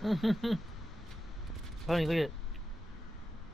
Funny, look at it.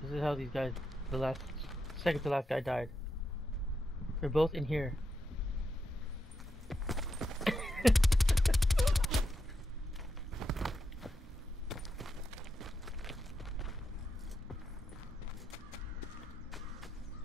This is how these guys, the last, second to last guy died. They're both in here.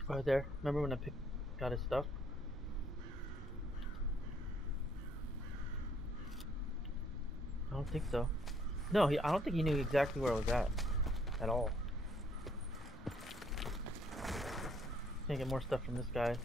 right there. Remember when I picked, got his stuff? I don't think so. No, he, I don't think he knew exactly where I was at. At all. Can't get more stuff from this guy.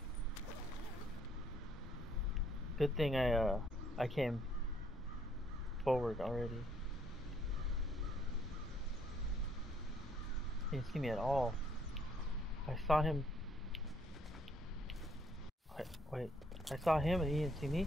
Good thing I, uh, I came forward already. He didn't see me at all. I saw him. Wait, wait. I saw him and he didn't see me?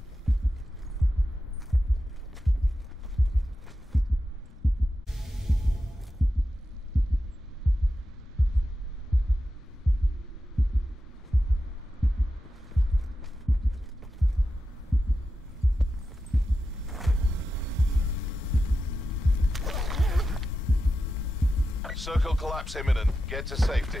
Circle collapse imminent. Get to safety.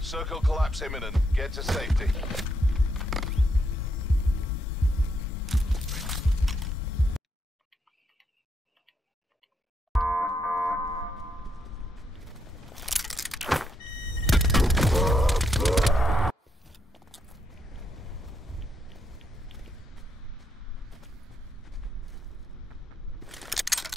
Circle collapse imminent. Get to safety.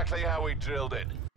Exactly how we drilled it.